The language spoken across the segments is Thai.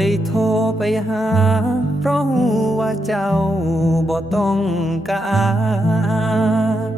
ได้โทรไปหา เพราะว่าเจ้าบ่ต้องการ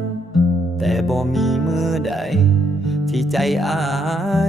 แต่บ่มีมือใด ที่ใจอา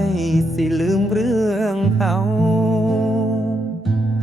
ยสิลืมเรื่องเขา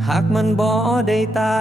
หากมันบ่ได้ตา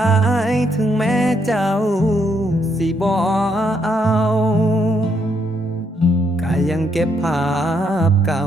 ยถึงแม้เจ้า สิบ่เอาก็ยังเก็บภาพเก่า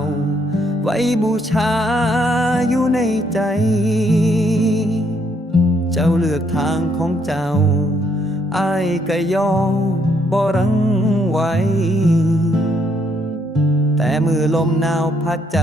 ไว้บูชาอยู่ในใจ เจ้าเลือกทางของเจ้าอายก็ยอมบ่รังไว้ แต่มือลมหนาวพัดใจ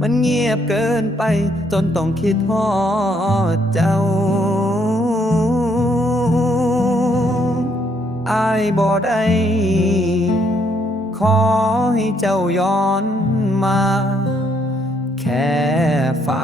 มันเงียบเกินไป จนต้องคิดฮอดเจ้าอายบ่ได้ขอให้เจ้าย้อนมา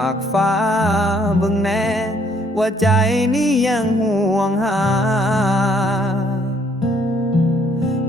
ากฟ้าเบิ่งแน่ ว่าใจนี้ยังห่วงหา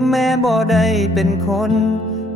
แม่บ่ได้เป็นคน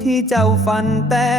ที่เจ้าฝันแต่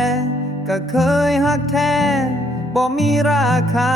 ก็เคยหักแท้บ่มีราคา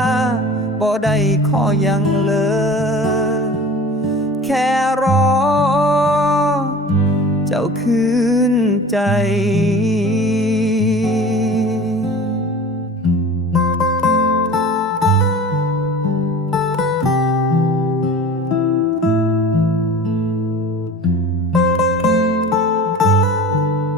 บ่ได้ขอหยังเลย แค่รอ เจ้าคืนใจ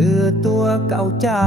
สื้อตัวเก่าเจ้า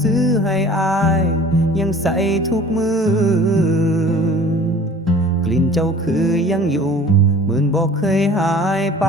ซื้อให้อาย ยังใส่ทุกมือ กลิ่นเจ้าคือยังอยู่เหมือนบอกเคยหายไป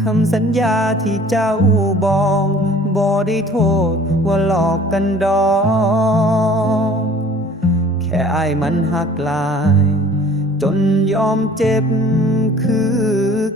คำสัญญาที่เจ้าบอกบ่ได้โทษว่าหลอกกันดอกแค่อายมันหักลาย จนยอมเจ็บคือ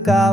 เก่า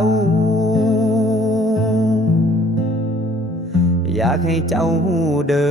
อยากให้เจ้าหูเดิ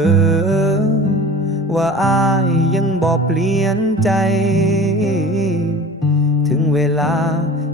มว่าอายยังบ่เปลี่ยนใจ ถึงเวลา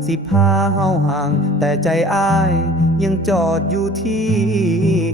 สิพาเฮาห่าง แต่ใจอายยังจอดอยู่ที่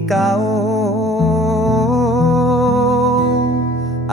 เก่า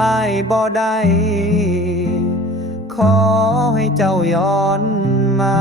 อายบ่ได้ขอให้เจ้าย้อนมา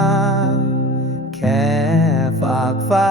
ค่ฝากฟ้า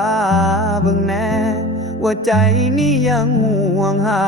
บิ่งแน่ ว่าใจนี้ยังห่วงหา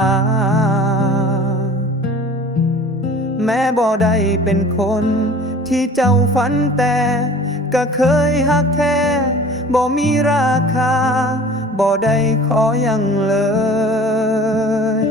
แม้บ่ได้เป็นคนที่เจ้าฝันแต่ ก็เคยหักแท้บ่มีราคาบ่ได้ขอหยังเลย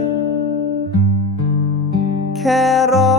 แค่รอ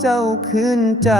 เจ้าคืนใจ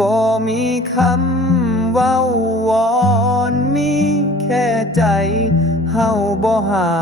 บ่มีคำว้าวอนมีแค่ใจเฮาบ่ห่า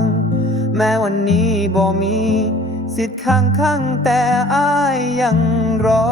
ง แม้วันนี้บ่มี สิทธิ์ข้างข้างแต่อายยังรอ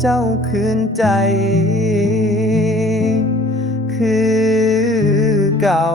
เจ้าคืนใจ คือเก่า